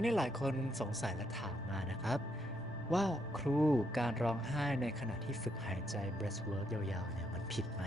อันนี้หลายคนสงสัยและถามมานะครับ ว่าครูการร้องไห้ในขณะที่ฝึกหายใจ breathwork ยาวๆเนี่ยมันผิดไหม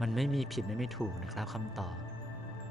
มันไม่มีผิดไม่ไมีถูกนะครับคำตอบ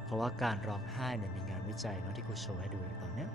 เพราะว่าการร้องไห้เนี่ยมีงานวิจัยเนาะที่ครูโชว์ให้ดูตอนเนี้ย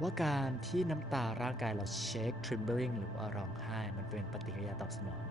ว่าการที่น้ำตาร่างกายเราเช็ค trembling หรือว่าร้องไห้ มันเป็นปฏิกิริยาตอบสนอง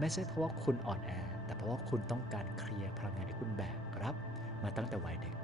ไม่ใช่เพราะว่าคุณอ่อนแอ แต่เพราะว่าคุณต้องการเคลียร์พลังงานที่คุณแบกรับ มาตั้งแต่วัยเด็ก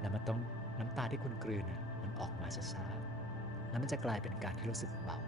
แล้วมันต้องน้ำตาที่คุณกลืนน่ะมัน ออกมาช้าๆ แล้วมันจะกลายเป็นการที่รู้สึกเบา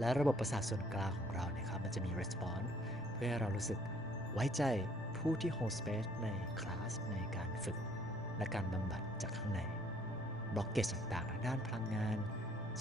และระบบประสาทส่วนกลางของเราเนี่ยครับ มันจะมี response เพื่อให้เรารู้สึกไว้ใจผู้ที่ hold space ในคลาสในการฝึก และการบำบัดจากข้างในบล็อกเกจต่างๆทางด้านพลังงาน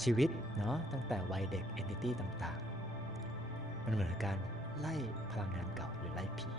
ชีวิตเนาะตั้งแต่วัยเด็ก entity ต่างๆ มันเหมือนการไล่พลังงานเก่าหรือไล่ผี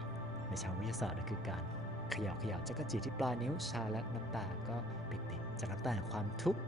ในทางวิทยาศาสตร์ก็คือการ ขย่าเขย่าจักรจีที่ปลายนิ้วชาและน้ำตาก็ปิติจากน้ำตาแห่งความทุกข์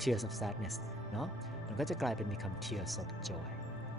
tears of sadness เนาะมันก็จะกลายเป็นมีคำ tears of joy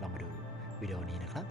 ลองมาดูวิดีโอนี้นะครับ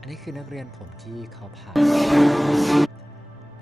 อันนี้คือนักเรียนผมที่เขาผ่าน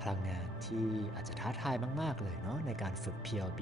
พลังงานที่อาจจะท้าทายมาก ๆ เลยเนาะในการฝึก PLB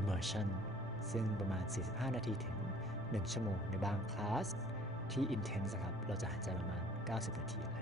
immersion ซึ่งประมาณ 45 นาทีถึง 1 ชั่วโมงในบางคลาสที่ intense ครับ เราจะหายใจประมาณ 90 นาทีเลย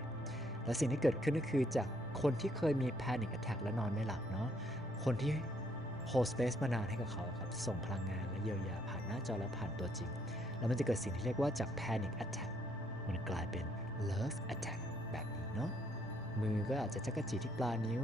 และสิ่งที่เกิดขึ้นก็คือจากคนที่เคยมี panic attack และนอนไม่หลับเนาะคนที่ hold space มานานให้กับเขาครับส่งพลังงานและเยียวยาผ่านหน้าจอและผ่านตัวจริง แล้วมันจะเกิดสิ่งที่เรียกว่าจาก panic attack มันกลายเป็น love attack แบบนี้เนาะมือก็อาจจะจักรจีที่ปลายนิ้ว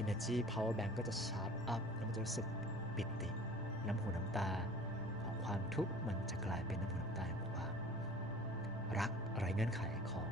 energy power bank ก็จะชาร์จอัพแล้วมันจะรู้สึกปิติ น้ำหูน้ำตา ของความทุกข์มันจะกลายเป็นน้ำหูน้ำตาแห่งความรักไรเงื่อนไขของ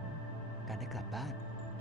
การได้กลับบ้าน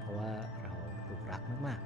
เพราะว่าเราถูกรักมาก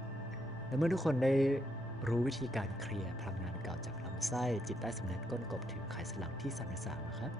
ๆ และเมื่อทุกคนได้รู้วิธีการเคลียร์พลังงานเก่าจากลำไส้จิตใต้สำนึกก้นกบถึงไขสันหลังที่สามในสามนะครับ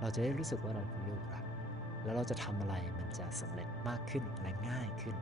เราจะได้รู้สึกว่าเราเป็นลูกรัก แล้วเราจะทำอะไรมันจะสำเร็จมากขึ้นและง่ายขึ้น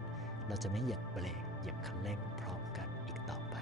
เราจะไม่เหยียบเบรกเหยียบคันเร่งพร้อมกันอีกต่อไป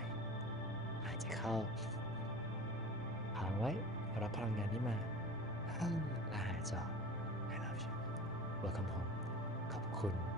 หายใจเข้าหางไว้รับพลังงานนี้มาและหายใจออ I love you welcome home ขอบคุณ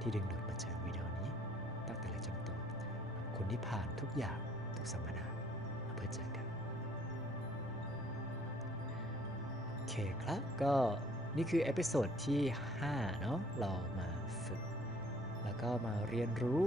ที่ดึงดูดมาเจอวิดีโอนี้ ตั้งแต่เล็กจนโตขอบคุณที่ผ่านทุกอย่างทุกสัมมนามาเพื่อเจอกันโอเคครับก็นี่คือเอพิโซดที่ 5 เนาะเรามาฝึก แล้วก็มาเรียนรู้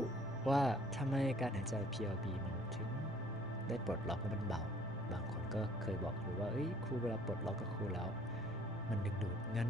ว่าทำไมการหายใจ PLB มันถึงได้ปลดล็อกแล้วมันเบา บางคนก็เคยบอกครูว่าเอ้ยครูเวลาปลดล็อกกับครูแล้ว มันดึงดูดเงิน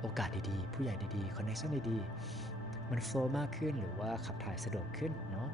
โอกาสดีๆ ผู้ใหญ่ดีๆคอนเนคชั่นดีๆ มันโฟล์มากขึ้นหรือว่าขับถ่ายสะดวกขึ้นเนาะ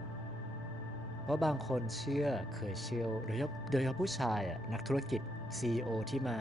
เพราะบางคนเชื่อเคยเชื่อโดยเฉพาะโดยเฉพาะผู้ชายอะนักธุรกิจ CEO ที่มา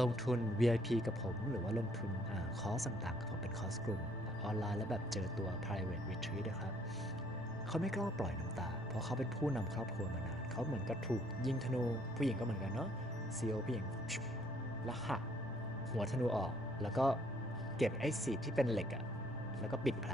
ลงทุน VIP กับผม หรือว่าลงทุนอ่าคอร์สต่างๆกับผมเป็นคอร์สกลุ่มออนไลน์แล้วแบบเจอตัว private retreat นะครับเขาไม่กล้าปล่อยน้ำตา เพราะเขาเป็นผู้นำครอบครัวมานานเขาเหมือนกับถูกยิงธนูผู้หญิงก็เหมือนกันเนาะ CEO ผู้หญิงแล้วหักหัวธนูออก แล้วก็เก็บไอ้สีที่เป็นเหล็กอะแล้วก็ปิดแผล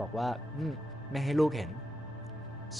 บอกว่าอืมไม่ให้ลูกเห็น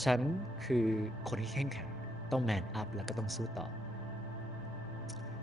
ฉันคือคนที่เข้มแข็งต้องแมนอัพแล้วก็ต้องสู้ต่อ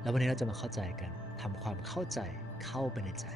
แล้ววันนี้เราจะมาเข้าใจกันทำความเข้าใจเข้าไปในใจ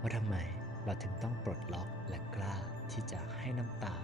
ว่าทำไมเราถึงต้องปลดล็อกและกล้าที่จะให้น้ำตา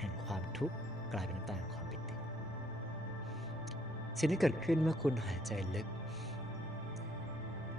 แห่งความทุกข์กลายเป็นน้ำตาแห่งความปิติสิ่งที่เกิดขึ้นเมื่อคุณหายใจลึก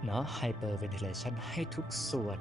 เนาะ hyperventilation ให้ทุกส่วน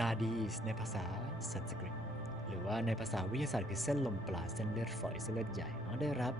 นาดีในภาษาสันสกฤต หรือว่าในภาษาวิทยาศาสตร์คือเส้นลมปราณเส้นเลือดฝอย เส้นเลือดใหญ่เนาะได้รับ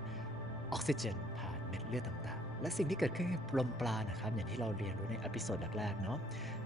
ออกซิเจนผ่านเม็ดเลือดต่าง ๆ และสิ่งที่เกิดขึ้นคือลมปราณนะครับ อย่างที่เราเรียนรู้ในอพิโซดแรกๆเนาะ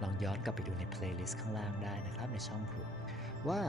ลองย้อนกลับไปดูในเพลย์ลิสต์ข้างล่างได้นะครับ ในช่องครูว่า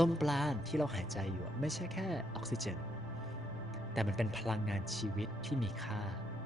ลมปราณที่เราหายใจอยู่ไม่ใช่แค่ออกซิเจน แต่มันเป็นพลังงานชีวิตที่มีค่า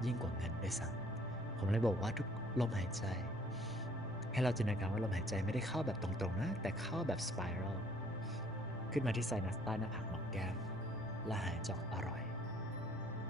ยิ่งกว่าเงินด้วยซ้ำผมเลยบอกว่าทุก ลมหายใจ ให้เราจินตนาการว่าลมหายใจไม่ได้เข้าแบบตรงๆนะ แต่เข้าแบบสไปรัลขึ้นมาที่ไซนัสใต้หน้าผากหนอกแก้มและหายจอกอร่อย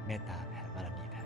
เมตตาแผ่บารมีแผ่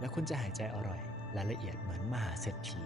แล้วคุณจะหายใจอร่อยและละเอียดเหมือนมหาเศรษฐี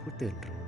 ผู้ตื่นรู้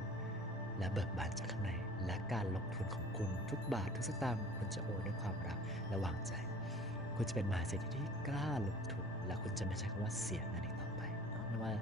และเบิกบานจากข้างใน และการลงทุนของคุณทุกบาททุกสตางค์คุณจะโอนด้วยความรักและวางใจ คุณจะเป็นมหาเศรษฐีที่กล้าลงทุนและคุณจะไม่ใช้คำว่าเสียเงินอีกต่อไปเนาะไม่ว่า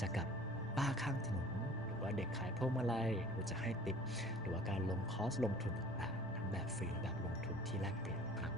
จะกับป้าข้างถนนหรือว่าเด็กขายพวงมาลัยหรือจะให้ติปหรือว่าการลงคอร์สลงทุนต่างๆทั้งแบบฟรีและแบบลงทุนที่แลกเปลี่ยนพลัง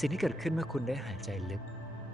สิ่งที่เกิดขึ้นเมื่อคุณได้หายใจลึก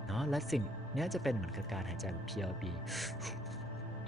เนาะและสิ่งนี้จะเป็นเหมือนกับการหายใจ PLB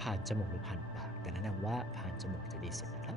ผ่านจมูกหรือผ่านปาก แต่แนะนำว่าผ่านจมูกจะดีสุดนะครับ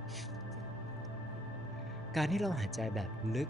การที่เราหายใจแบบลึก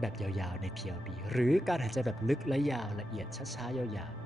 แบบยาวๆใน PLB หรือการหายใจแบบลึกและยาวละเอียดช้าๆยาวๆ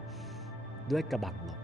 ด้วยกระบังลม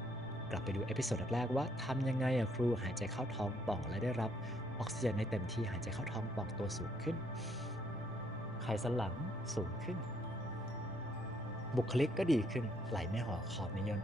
กลับไปดูเอพิโซดแรกว่าทำยังไงอะครูหายใจเข้าท้องป่องและได้รับออกซิเจนในเต็มที่หายใจเข้าท้องป่องตัวสูงขึ้น ไขสันหลังสูงขึ้น บุคลิกก็ดีขึ้นไหลไม่ห่อขอบไม่ย่น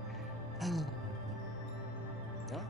เนา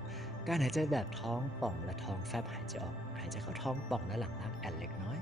การหายใจแบบท้องป่องและท้องแฟบหายใจออก หายใจเข้าท้องป่องและหลังล่ากแอนเล็กน้อย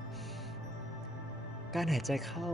การหายใจเข้า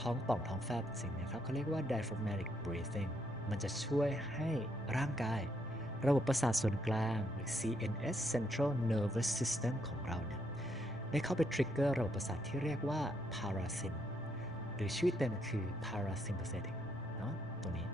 ท้องป่องท้องแฟบสิ่งนี้ครับเขาเรียกว่า diaphragmatic breathing มันจะช่วยให้ร่างกาย ระบบประสาทส่วนกลางหรือ CNS Central Nervous System ของเราเนี่ยได้เข้าไปทริกเกอร์ระบบประสาทที่เรียกว่า parasym หรือชื่อเต็มคือ parasympathetic เนาะตัวนี้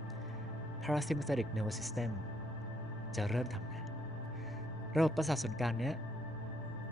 parasympathetic nervous system จะเริ่มทำงานระบบประสาทส่วนกลางเนี้ย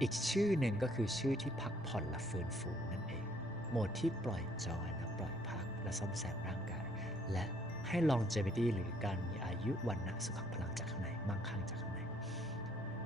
อีกชื่อหนึ่งก็คือชื่อที่พักผ่อนและฟื้นฟูนั่นเอง โหมดที่ปล่อยจอยและปล่อยพักและซ่อมแซมร่างกาย และ ให้ longevity หรือการมีอายุวันนะสุขพลังจากข้างในมั่งคั่งจากข้างใน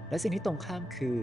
และสิ่งที่ตรงข้ามคือ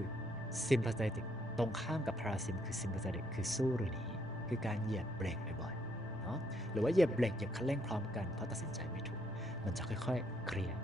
sympathetic ตรงข้ามกับ parasym คือ sympathetic คือสู้หรือหนีคือการเหยียบเบรกบ่อยๆเนาะหรือว่าเหยียบเบรกเหยียบคันเร่งพร้อมกันเพราะตัดสินใจไม่ถูก มันจะค่อยๆเคลียร์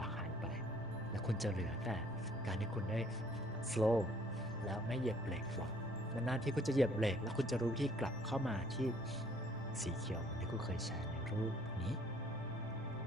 ล้วหายไป และคุณจะเหลือแต่การที่คุณได้ flow แล้วไม่เหยียบเบรกหรอกนานๆที่คุณจะเหยียบเบรกแล้วคุณจะรู้วิธีกลับเข้ามาที่สีเขียวที่คุณเคยใช้ รูปนี้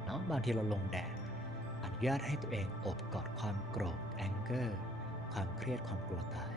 เนาะบางทีเราลงแดดอนุญาตให้ตัวเองอบกอดความโกรธ anger ความเครียดความกลัวตาย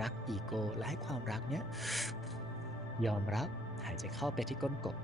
รักอีโก้และให้ความรักเนี้ยยอมรับหายใจเข้าไปที่ก้นกบ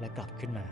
และกลับขึ้นมา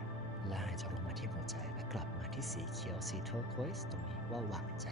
แล้วหายใจลงมาที่หัวใจและกลับมาที่สีเขียวสีโทโคสตรงนี้ว่าวางใจ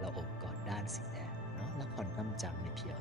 เราอบกอดด้านสีแดงเนาะแล้วผ่อนน้ำจำในเพียว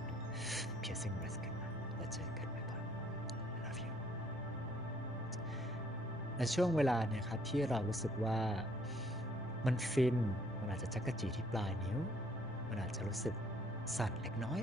เพียซิ่งเรสขึ้นมาแล้วเจอกันบ่อย ในช่วงเวลาเนี่ยครับที่เรารู้สึกว่ามันฟิน มันอาจจะจักกะจีที่ปลายนิ้ว มันอาจจะรู้สึกสั่นเล็กน้อย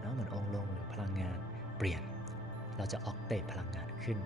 เนาะเหมือนองค์ลงหรือพลังงานเปลี่ยน เราจะออกเตทพลังงานขึ้น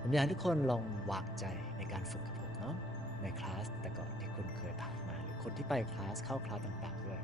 ผมอยากให้ทุกคนลองวางใจในการฝึกกับผมเนาะในคลาสแต่ก่อนที่คุณเคยผ่านมา หรือคนที่ไปคลาสเข้าคลาสต่างๆด้วย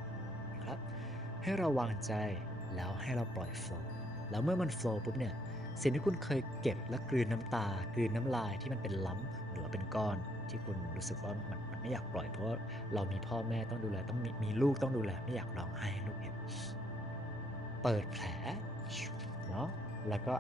นะครับให้เราวางใจแล้วให้เราปล่อยโฟล์แล้วเมื่อมันโฟล์ปุ๊บเนี่ย สิ่งที่คุณเคยเก็บและกลืนน้ำตา กลืนน้ำลายที่มันเป็นล้ำหรือว่าเป็นก้อนที่คุณรู้สึกว่ามันมันไม่อยากปล่อยเพราะเรามีพ่อแม่ต้องดูแลต้องมีมีลูกต้องดูแลไม่อยากร้องไห้ลูกเห็นเปิดแผลเนาะแล้วก็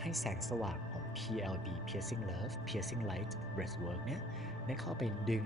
ให้แสงสว่างของ PLB Piercing Love Piercing Light Breathwork เนี่ยได้เข้าไปดึง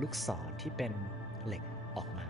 ลูกศรที่เป็นเหล็กออกมา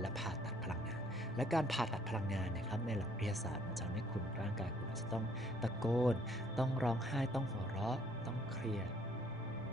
และผ่าตัดพลังงาน และการผ่าตัดพลังงานเนะครับในหลักวิทยาศาสตร์จะ คุณร่างกายคุณอาจจะต้องตะโกน ต้องร้องไห้ต้องหัวเราะ ต้องเครียด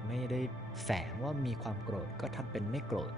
ไม่ได้แฝงว่ามีความโกรธก็ทำเป็นไม่โกรธ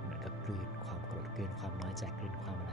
เหมือนกับกลืนความโกรธกลืนความน้อยใจกลืนความอะไร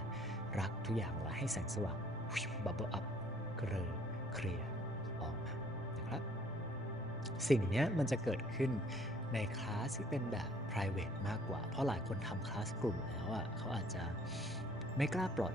รักทุกอย่างไว้ให้แสงสว่างบับเบิลอัพเกรอเคลียร์ออกมานะครับ สิ่งนี้มันจะเกิดขึ้นในคลาสที่เป็นแบบ private มากกว่า เพราะหลายคนทำคลาสกลุ่มแล้วอะเขาอาจจะไม่กล้าปล่อย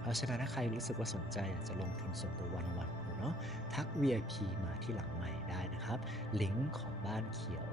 เพราะฉะนั้นถ้าใครรู้สึกว่าสนใจอยากจะลงทุนส่วนตัววันวันเนาะทัก VIP มาที่หลังใหม่ได้นะครับ ลิงก์ของบ้านเขียว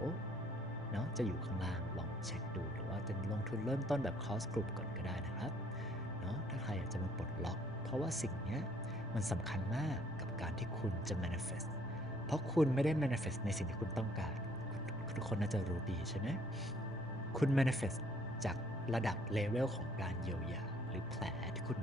เนาะจะอยู่ข้างล่างลองเช็คดู หรือว่าจะลงทุนเริ่มต้นแบบคอร์สกลุ่มก่อนก็ได้นะครับเนาะถ้าใครอยากจะมาปลดล็อก เพราะว่าสิ่งนี้มันสำคัญมากกับการที่คุณจะ manifest เพราะคุณไม่ได้ manifest ในสิ่งที่คุณต้องการ ทุกคนน่าจะรู้ดีใช่ไหมคุณ manifest จากระดับเลเวลของการเยียวยา หรือแผลที่คุณ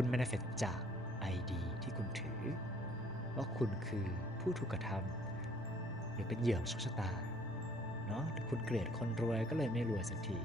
คุณ manifest จาก ID ที่คุณถือ ว่าคุณคือผู้ถูกกระทำหรือเป็นเหยื่อโชคชะตาเนาะคุณเกลียดคนรวยก็เลยไม่รวยสักที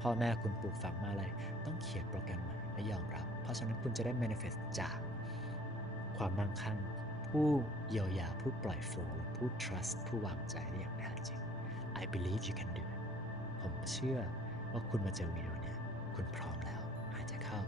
พ่อแม่คุณปลูกฝังมาอะไร ต้องเขียนโปรแกรมใหม่และยอมรับ เพราะฉะนั้นคุณจะได้ manifest จากความมั่งคั่ง ผู้เยียวยาผู้ปล่อย flow ผู้ trust ผู้วางใจได้อย่างแท้จริง I believe you can do ผมเชื่อว่าคุณมาเจอวิดีโอเนี่ย คุณพร้อมแล้ว หายใจเข้า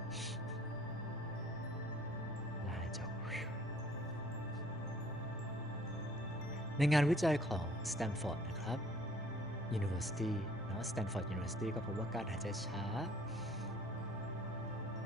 ในงานวิจัยของ Stanford นะครับ University เนาะ Stanford University ก็พบว่าการหายใจช้า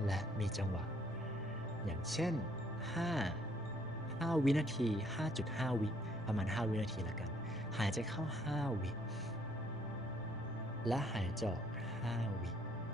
และมีจังหวะ อย่างเช่น 5 5 วินาที 5.5 วิ ประมาณ 5 วินาทีล้วกัน หายใจเข้า 5 วิ และหายใจออก5 วิ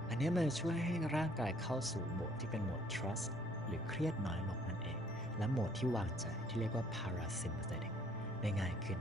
อันนี้มันช่วยให้ร่างกายเข้าสู่โหมดที่เป็นโหมด trust หรือเครียดน้อยลงนั่นเอง และโหมดที่วางใจที่เรียกว่า parasympathetic ได้ง่ายขึ้น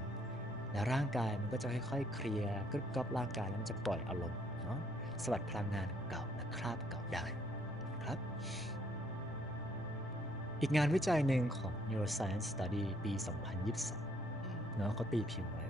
และร่างกายมันก็จะค่อยๆ เคลียร์กรึบกรอบร่างกายแล้วมันจะปล่อยอารมณ์เนาะสวัสดพลังงานเก่าและคราบเก่าได้ครับ อีกงานวิจัยหนึ่งของ Neuroscience Study ปี 2022เนาะเขาตีพิมพ์ไว้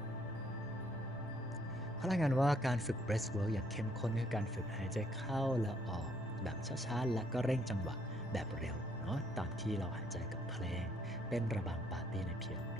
เขารายงานว่าการฝึก breathwork อย่างเข้มข้นคือการฝึกหายใจเข้าและออกแบบช้าๆ และก็เร่งจังหวะแบบเร็วเนาะตามที่เราหายใจกับเพลงเต้นระบำปาร์ตี้ใน PLB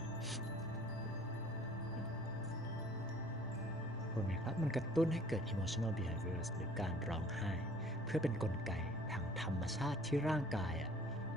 พ วกนี้ครับมันกระตุ้นให้เกิด emotional behaviors หรือการร้องไห้ เพื่อเป็นนกลไกทางธรรมชาติที่ร่างกายอะ่ะ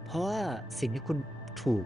เพราะว่าสิ่งที่คุณถูก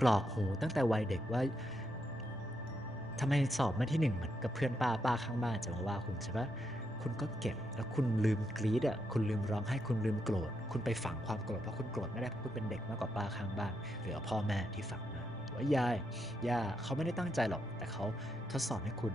กรอกหูตั้งแต่วัยเด็กว่าทำไมสอบมาที่หนึ่งเหมือนกับเพื่อนป้าป้าข้างบ้านจะมาว่าคุณใช่ปะคุณก็เก็บแล้วคุณลืมกรีดอะคุณลืมร้องไห้คุณลืมโกรธ คุณไปฝังความโกรธเพราะคุณโกรธไม่ได้เพราะคุณเป็นเด็กมากกว่าป้าข้างบ้านหรือพ่อแม่ที่ฝังมาว่ายายย่าเขาไม่ได้ตั้งใจหรอก แต่เขาทดสอบให้คุณ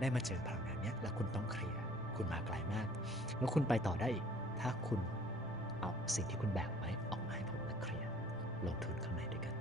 ได้มาเจอพลัง นเนี้ยแล้วคุณต้องเคลียร์คุณมาไกลมาก แล้วคุณไปต่อได้อีก ถ้าคุณเอาสิ่งที่คุณแบกไว้ออกมาให้ผมและเคลียร์ลงทุนข้างในด้วยกัน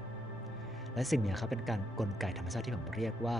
และสิ่งนี้ครับเป็นการกลไกธรรมชาติที่ผมเรียกว่า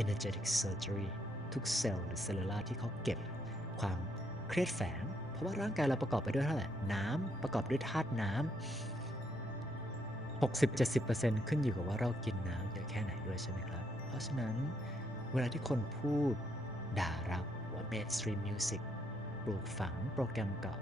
energetic surgery ทุกเซลล์หรือเซลลูลาที่เขาเก็บความเครียดแฝง เพราะว่าร่างกายเราประกอบไปด้วยเท่าไหร่น้ำประกอบด้วยธาตุน้ำ60-70%ขึ้นอยู่กับว่าเรากินน้ำเยอะแค่ไหนด้วยใช่ไหมครับ เพราะฉะนั้นเวลาที่คนพูด ด่าเราว่า mainstream music ปลูกฝังโปรแกรมเก่า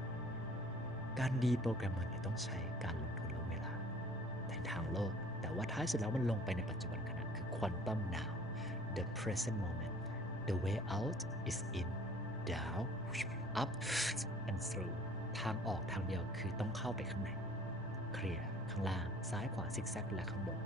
การดีโปรแกรมเมอร์เนี่ยต้องใช้การลงทุนและเวลาในทางโลก แต่ว่าท้ายสุดแล้วมันลงไปในปัจจุบันขณะคือ quantum now the present moment the way out is in down up and through ทางออกทางเดียวคือต้องเข้าไปข้างใน เคลียร์ข้างล่าง ซ้ายขวาซิกแซกและข้างบน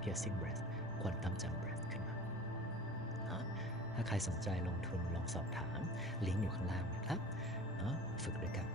piercing breath quantum jump breath ขึ้นมเนาะ ถ้าใครสนใจลงทุนลองสอบถาม ลิงก์อยู่ข้างล่างนะครับเนาะฝึกด้วยกัน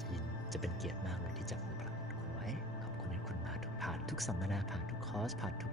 จะยินจะเป็นเกียรติมากเลยที่จับมือพลังคุณไว้ ขอบคุณที่คุณมาทุกผ่านทุกสัมมนาผ่านทุกคอร์สผ่านทุก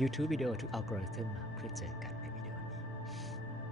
YouTube วิดีโอทุกอัลกอริทึมมาเพื่อเจอกันในวิดีโอนี้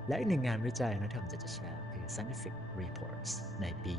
และอีกหนึ่งงานวิจัยนะที่ผมจะจะแชร์คือ Scientific Reports ในปี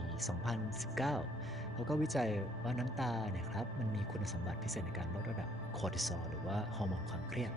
2019 เขาก็วิจัยว่าน้ำตาเนี่ยครับมันมีคุณสมบัติพิเศษในการลดระดับคอร์ติซอลหรือว่าฮอร์โมนความเครียด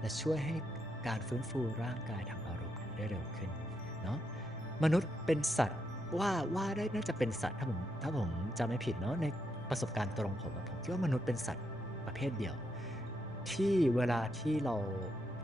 และช่วยให้การฟื้นฟูร่างกายทางอารมณ์ ได้เร็วขึ้นเนาะมนุษย์เป็นสัตว์ว่าว่าได้น่าจะเป็นสัตว์ถ้าผมถ้าผมจำไม่ผิดเนาะในประสบการณ์ตรงผมผมคิดว่ามนุษย์เป็นสัตว์ประเภทเดียว ที่เวลาที่เรา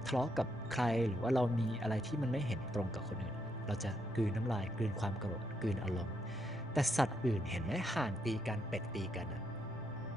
ทะเลาะกับใครหรือว่าเรามีอะไรที่มันไม่เห็นตรงกับคนอื่น เราจะกลืนน้ำลายกลืนความโกรธกลืนอารมณ์แต่สัตว์อื่นเห็นไหมห่านตีกันเป็ดตีกันอะ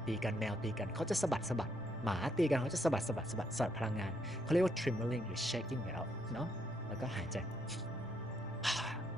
ตีกันแมวตีกันเขาจะสะบัดสะบัดหมาตีกันเขาจะสะบัดสะบัดสะบัดสะบัดพลังงานเขาเรียกว่า trembling หรือ shaking ไปแล้วเนาะ แล้วก็หายใจ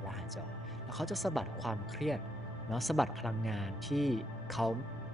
แล้วหายใจออกแล้วเขาจะสะบัดความเครียดเนาะสะบัดพลังงานที่เขา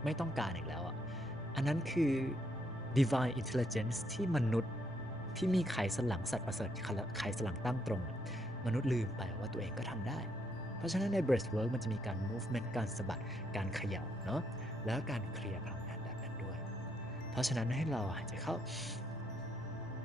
ไม่ต้องการอีกแล้วอะอันนั้นคือ divine intelligence ที่มนุษย์ที่มีไขสันหลังสัตว์ประเสริฐไขสันหลังตั้งตรง มนุษย์ลืมไปว่าตัวเองก็ทำได้ เพราะฉะนั้นใน breathwork มันจะมีการ movement การสะบัดการเขย่าเนาะแล้วการเคลียร์พลังงานแบบนั้นด้วย เพราะฉะนั้นให้เราหายใจเข้า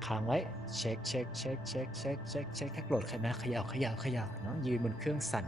ค้างไว้เช็คเช็คเช็คเช็คเช็คเช็คเช็คถ้าโกรธใครนะขย่าขย่าขย่าเนาะยืนบนเครื่องสั่น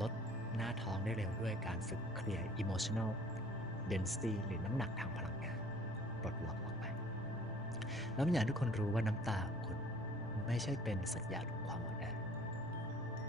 ลดหน้าท้องได้เร็วด้วยการฝึกเคลียร์ emotional density หรือน้ำหนักทางพลังงานปลดล็อกออกไป แล้วอยากให้ทุกคนรู้ว่าน้ำตาคุณไม่ใช่เป็นสัญญาณของความอ่อนแอ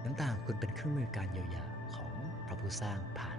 น้ำตาคุณเป็นเครื่องมือการเยียวยาของพระผู้สร้างผ่าน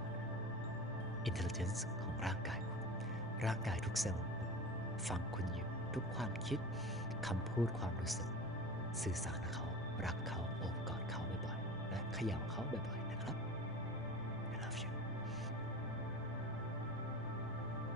intelligence ของร่างกายคุณร่างกายทุกเซลล์ฟังคุณอยู่ทุกความคิด คำพูดความรู้สึก สื่อสารเขารักเขาโอบกอดเขาบ่อยๆและเขย่าเขาบ่อยๆนะครับ I love you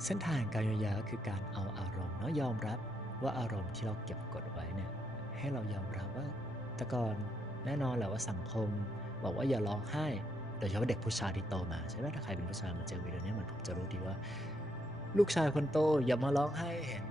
เส้นทางการเยียวยาคือการเอาอารมณ์เนาะยอมรับว่าอารมณ์ที่เราเก็บกดไว้เนี่ยให้เรายอมรับว่าแต่ก่อนแน่นอนแหละว่าสังคม บอกว่าอย่าร้องไห้โดยเฉพาะเด็กผู้ชายที่โตมาใช่ไหมถ้าใครเป็นผู้ชายมาเจอวิดีโอนี้มันผมจะรู้ดีว่า ลูกชายคนโตอย่ามาร้องไห้เห็น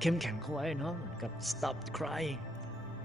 เข้มแข็งเขาไว้เนาะเหมือนกับ stop crying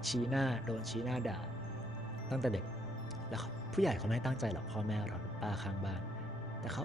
ชี้หน้าโดนชี้หน้าด่า ตั้งแต่เด็ก แล้วเขาผู้ใหญ่เขาไม่ตั้งใจหรอกพ่อแม่เราหรือป้าข้างบ้าน แต่เขา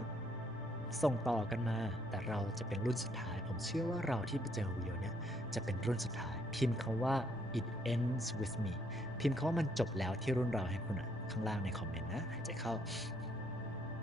ส่งต่อกันมา แต่เราจะเป็นรุ่นสุดท้าย ผมเชื่อว่าเราที่ไปเจอวิดีโอเนี้ยจะเป็นรุ่นสุดท้าย พิมพ์คาว่า it ends with me พิมพ์คาว่ามันจบแล้วที่รุ่นเราให้คุณอะข้างล่างในคอมเมนต์นะหายใจเข้า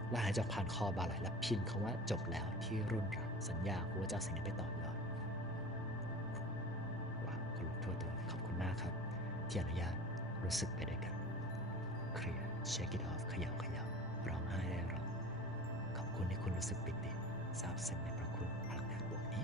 แล้วหายใจผ่านคอบาไหลแล้วพิมพ์คาว่าจบแล้วที่รุ่นเราสัญญากูว่าจะเอาสิ่งนี้ไปต่อยอด ที่อนุญาตรู้สึกไปด้วยกัน เคลียร์ shake it off เขย่าเขย่าร้องไห้ได้ร้องขอบคุณที่คุณรู้สึกปิติซาบซึ้งในพระคุณพลังงานบวกนี้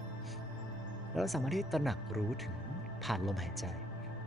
แล้วเราสามารถที่ตระหนักรู้ถึงผ่านลมหายใจ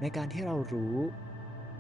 ในการที่เรารู้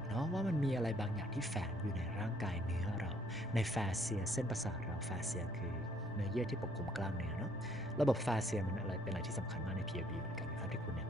เนาะว่ามันมีอะไรบางอย่างที่แฝงอยู่ในร่างกายเนื้อเรา ในแฟเซียเส้นประสาทเราแฟเซียคือเนื้อเยื่อที่ปกคลุมกล้ามเนื้อเนาะระบบแฟเซียมันอะไรเป็นอะไรที่สำคัญมากใน PLB เหมือนกันนะครับที่คุณเนี่ย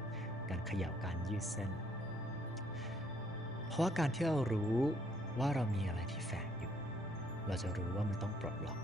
การเขย่าการยืดเส้น ราะว่าการที่เรารู้ว่าเรามีอะไรที่แฝงอยู่ เราจะรู้ว่ามันต้องปลดล็อก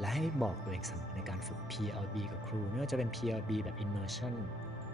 และให้บอกตัวเองเสมอในการฝึก PLB กับครูไม่ว่าจะเป็น PLB แบบ immersion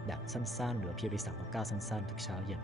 แบบสั้นๆ หรือ PLB 369สั้นๆ ทุกเช้าเย็น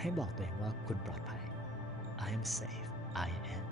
ให้บอกตัวเองว่าคุณปลอดภัย I am safe I am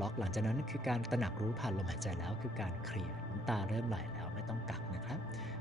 ล็อก หลังจากนั้นคือการตระหนักรู้ผ่านลมหายใจแล้ว คือการเคลียร์น้ำตาเริ่มไหลแล้วไม่ต้องกักนะครับ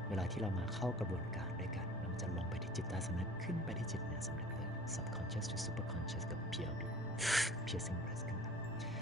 เวลาที่เรามาเข้ากระบวนการด้วยกัน เราจะลงไปที่จิตใต้สำนึกขึ้นไปที่จิตเหนือสำนึกเลย subconscious to superconscious กับ PLB piercing breath ขึ้นมา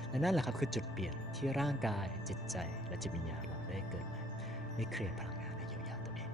และนั่นแหละครับคือจุดเปลี่ยนที่ร่างกายจิตใจและจิตวิญญาณเราได้เกิดมาได้เคลียร์พลังงานและเยียวยาตัวเอง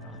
เนาะ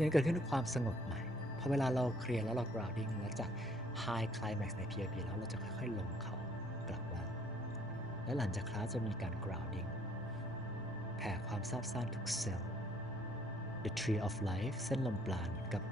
ยังเกิดขึ้นด้วยความสงบใหม่พอเวลาเราเคลียร์แล้วเรา grounding แล้วจาก high climax ใน PLB แล้วเราจะค่อยๆลงเขา และหลังจากคลาสจะมีการ grounding แผ่ความซาบซ่านทุกเซลล์ The Tree of Life เส้นลมปราณเหมือนกับ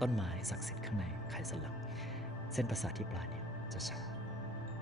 ต้นไม้ศักดิ์สิทธิ์ข้างในไขสันหลัง เส้นประสาทที่ปลายเนี่ยจะชา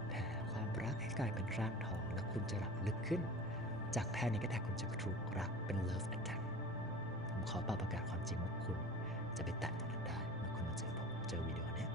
แผ่ความรักให้กลายเป็นร่างทอง และคุณจะหลับลึกขึ้น จากแพนิคแอทแทกคุณจะถูกรักเป็น Love Attack ผมขอปาประกาศความจริงว่าคุณจะไปแตะตรงนั้นได้เมื่อคุณมาเจอผมเจอวิดีโอนี้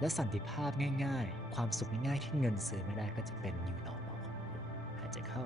และสันติภาพง่าย ๆ ความสุขง่ายๆที่เงินซื้อไม่ได้ก็จะเป็น New n เข้า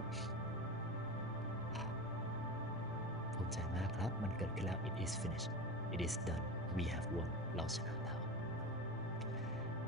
ภูมิใจมากครับ มันเกิดขึ้นแล้ว it is finished it is done we have won เราชนะแล้ว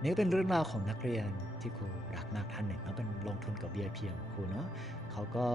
นี่ก็เป็นเรื่องราวของนักเรียนที่ครูรักมากท่านหนึ่งเนาเป็นลงทุนกับ VIP ของครูเนาะเขาก็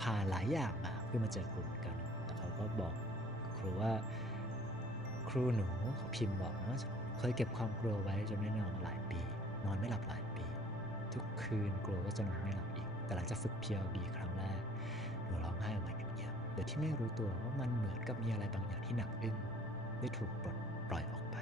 ผ่าหลายอย่างมาเพื่อมาเจอครูเหมือนกันแล้วเขาก็บอกครูว่าครูหนูเขาพิมพ์บอกเนาะเคยเก็บความกลัวไว้จนไม่นอนหลายปี นอนไม่หลับหลายปี ทุกคืนกลัวว่าจะนอนไม่หลับอีก แต่หลังจากฝึก PLB ครั้งแรกหนูร้องไห้ออกมาเงียบๆโดยที่ไม่รู้ตัวว่ามันเหมือนกับมีอะไรบางอย่างที่หนักอึ้งได้ถูกปลดปล่อยออกไป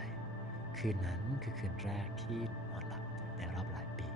คืนนั้นคือคืนแรกที่นอนหลับในรอบหลายปี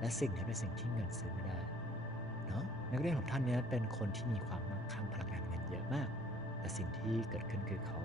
และสิ่งนี้เป็นสิ่งที่เงินซื้อไม่ได้เนาะนักเรียนของท่านนี้เป็นคนที่มีความมั่งคั่งพลังงานเงินเยอะมาก แต่สิ่งที่เกิดขึ้นคือเขา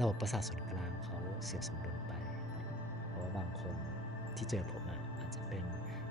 ระบบประสาทส่วนกลางเขาเสียสมดุลไป เพราะว่าบางคนที่เจอผมอะอาจจะเป็น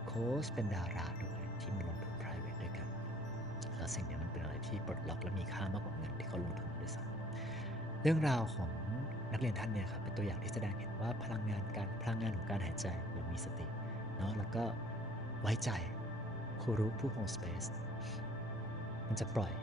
โค้ชเป็นดารา สิ่งนี้มันเป็นอะไรที่ปลดล็อกและมีค่ามากกว่าเงินที่เขาลงทุนด้วยซ้ำเรื่องราวของนักเรียนท่านเนี่ยครับเป็นตัวอย่างที่แสดงเห็นว่าพลังงานการพลังงานของการหายใจอย่างมีสติเนาะแล้วก็ไว้ใจครูรู้ผู้โฮสเปซมันจะปล่อย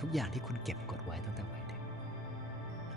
ทุกอย่างที่คุณเก็บกดไว้ตั้งแต่วัยเด็ก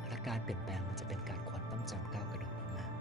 และการเปลี่ยนแปลงมันจะเป็นการควอนตัมจัมป์ก้าวกระโดดมาก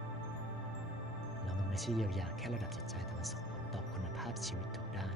แล้วมันไม่ใช่เยียวยาแค่ระดับจิตใจแต่มันส่งผลต่อคุณภาพชีวิตทุกด้าน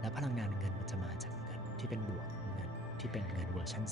และพลังงานเงิน ที่เป็นบวกเงินที่เป็นเงินเวอร์ชัน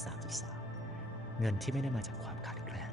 3.3 เงินที่ไม่ได้มาจากความขาดแคลน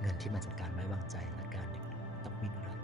เงินที่มาจากการไว้วางใจและการดึงตับวิ่งรัน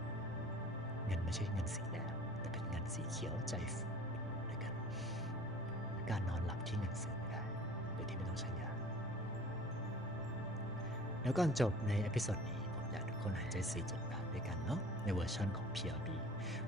เงินไม่ใช่เงินสีแดงแต่เป็นเงินสีเขียวใจฟูด้วยกันการนอนหลับที่เงินซื้อไม่ได้โดยที่ไม่ต้องใช้ยาแล้วก่อนจบในเอพิโซดนี้ผมอยากทุกคนหายใจ4จุดแบบด้วยกันเนาะ ในเวอร์ชันของ PLB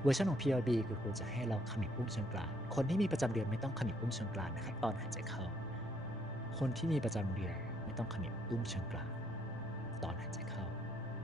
เวอร์ชันของ PLB คือครูจะให้เราขมิบอุ้งเชิงกราน คนที่มีประจำเดือนไม่ต้องขมิบอุ้งเชิงกรานนะครับตอนหายใจเข้า คนที่มีประจำเดือนไม่ต้องขมิบอุ้งเชิงกรานตอนหายใจเข้า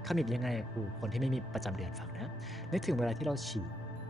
ขมิบยังไงครูคนที่ไม่มีประจำเดือนฟังนะนึกถึงเวลาที่เราฉี่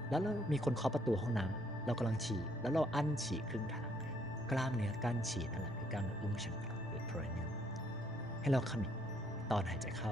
แล้วเรามีคนเคาะประตูห้องน้ำเรากำลังฉี่แล้วเราอั้นฉี่ครึ่งทางกล้ามเนื้อกั้นฉี่นั่นแหละคือกล้ามเนื้ออุ้งเชิงกรานหรือ perineum ให้เราขมิบตอนหายใจเข้า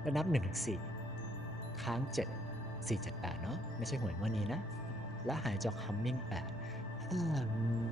แล้วนับ1ถึง4 ค้าง 7 4 7 8 เนาะไม่ใช่หวยงวันนี้นะ แล้วหายใจออก humming 8อืม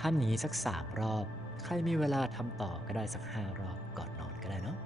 ท่านนี้สัก3รอบ ใครมีเวลาทำต่อก็ได้สัก5รอบก่อนนอนก็ได้เนาะ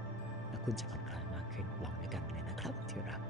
แล้วคุณจะผ่อนคลายมากขึ้นลองด้วยกันเลยนะครับที่รัก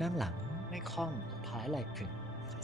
นั่งหลังไม่คล่อมพายไหล่ขึง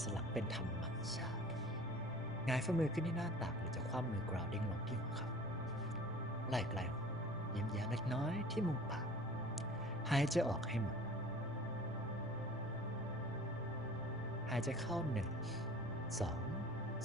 สลับเป็นธรรมชาติหงายฝ่ามือขึ้นที่หน้าตักหรือจะคว่ำมือกราวดิ้งลงที่หัวเข่า ไหล่ไกลยิ้มแย้มเล็กน้อยที่มุมปาก หายใจออกให้หมด หายใจเข้าหนึ่งสอง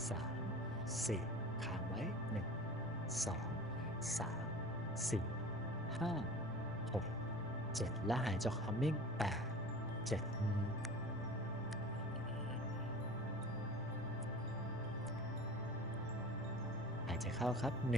สามสี่ค้างไว้หนึ่งสองสามสี่ห้าหกเจ็ดและหายใจออก humming แปดเจ็ด เข้าครับ 1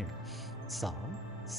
2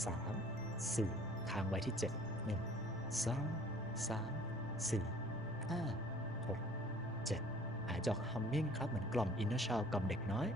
3 4ค้างไว้ที่ 7 1 2 3 4 5 6 7 หายจอก humming ครับ เหมือนกล่อม inner child กล่อมเด็กน้อย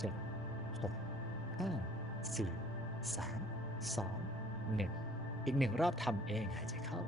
7 6 5 4 3 2 1 อีกหนึ่งรอบทำเองหายใจเข้า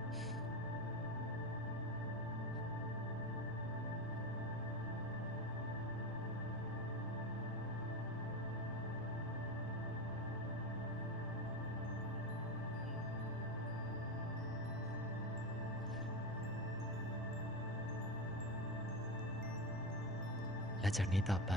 และจากนี้ต่อไป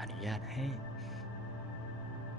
อนุญาตให้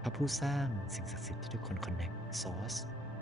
พระผู้สร้างสิ่งศักดิ์สิทธิ์ที่ทุกคน connect source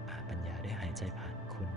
มหาปัญญาได้หายใจผ่านคุณ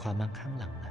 ความมั่งคั่งหลังไหล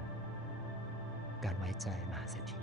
การไว้ใจมหาเศรษฐี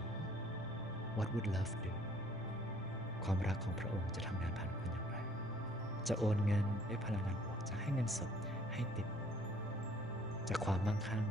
What would love do ความรักของพระองค์จะทำงานผ่านคุณอย่างไร จะโอนเงินด้วยพลังงานบวกจะให้เงินสดให้ติด จากความมั่งคั่ง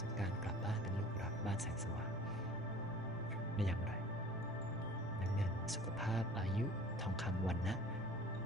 จากการกลับบ้านเป็นลูกรักบ้านแสงสว่าง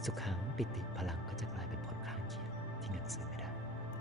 สุขังปิติพลังก็จะกลายเป็นผลข้างเคียงที่เงินซื้อไม่ได้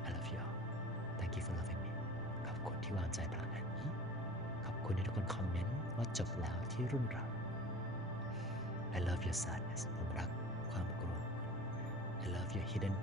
I love you all thank you for loving me ขอบคุณที่วางใจพลังงานนี้ ขอบคุณที่ทุกคนคอมเมนต์ว่าจบแล้วที่รุ่นเรา I love your sadness ผมรักความกลัว I love your hidden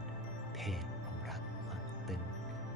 pain ผมรักความตึง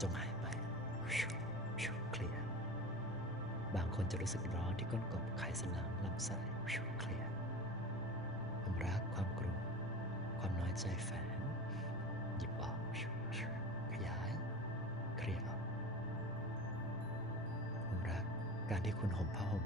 จงหายไปเคลียร์บางคนจะรู้สึกร้อนที่ก้นกบไขสันหลังลำไส้เคลียร์ ใจแฝงหยิบออกขยาย เคลียร์ออกผมรักการที่คุณห่มผ้าห่ม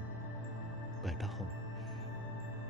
เปิดผ้าห่ม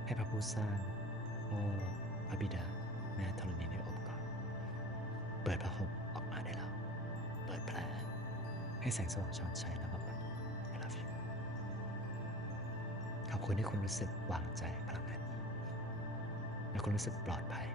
ให้พระผู้สร้างพ่อพระบิดา แม่ธรณีในอบกอดเปิดผ้าห่มออกมาได้แล้ว เปิดแผลให้แสงสว่างช้อนชัยและบำบัด I love you ขอบคุณที่คุณรู้สึกวางใจพลังงานและคุณรู้สึกปลอดภัย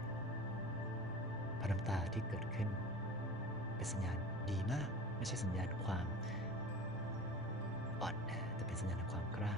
น้ำตาที่เกิดขึ้น เป็นสัญญาณดีมาก ไม่ใช่สัญญาณความอ่อน แต่เป็นสัญญาณความกล้า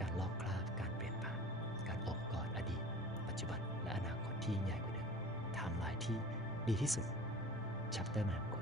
การลอกคราบการเปลี่ยนผ่านการออกกอดอดีต ปัจจุบันและอนาคตที่ยิ่งใหญ่กว่าเดิมไทม์ไลน์ที่ดีที่สุดชัปเตอร์ใหม่ข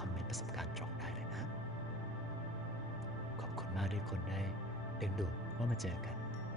คอมเมนต์ประสบการณ์ตรงได้เลยนะ ขอบคุณมากที่คุณได้ดึงดูดว่ามาเจอกัน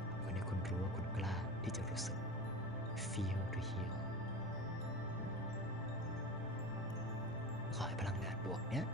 ขอบคุณที่คุณรู้ว่าคุณกล้าที่จะรู้สึก feel to heal ขอให้พลังงานบวกเนี้ย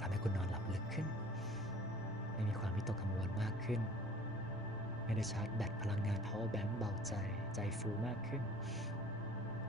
ทำให้คุณนอนหลับลึกขึ้น ไม่มีความวิตกกังวลมากขึ้น ไม่ได้ชาร์จแบตพลังงาน power bank เบาใจ ใจฟูมากขึ้น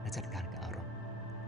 และจัดการกับอารมณ์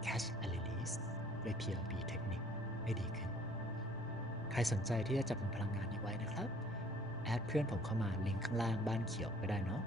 catch and release ด้วย PLB เทคนิคได้ดีขึ้น ใครสนใจที่จะจับเป็นพลังงานนี้ไว้นะครับ แอดเพื่อนผมเข้ามาลิงก์ข้างล่างบ้านเขียวก็ได้เนาะ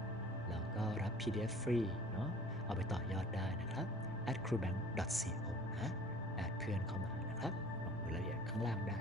แล้วก็รับ PDF ฟรีเนาะ เอาไปต่อยอดได้นะครับ at crewbank.co นะแอดเพื่อนเข้ามานะครับลองดูรายละเอียดข้างล่างได้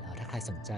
แล้วถ้าใครสนใจ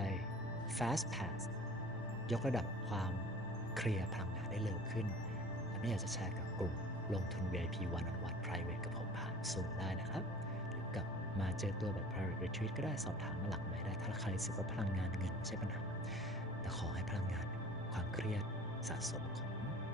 Fast Pass ยกระดับความเคลียร์พลังงานได้เร็วขึ้นและไม่อยากจะแชร์กับกลุ่มลงทุน VIP one on one private กับผมผ่านซูมได้นะครับ มาเจอตัวแบบ private retreat ก็ได้สอบถามมาหลังไหมได้ ถ้าใครรู้สึกว่าพลังงานเงินใช่ปัญหาแต่ขอให้พลังงานความเครียดสะสมของ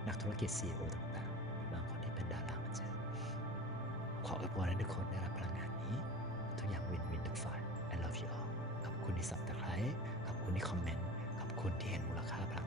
นักธุรกิจ CEO ต่างๆ บางคนที่เป็นดารามาเจอขออวยพรให้ทุกคนได้รับพลังงานนี้ ทุกอย่างวินวินทุกฝ่าย I love you all ขอบคุณที่สับตะไคร้ขอบคุณที่คอมเมนต์ขอบคุณที่เห็นมูลค่าพลัง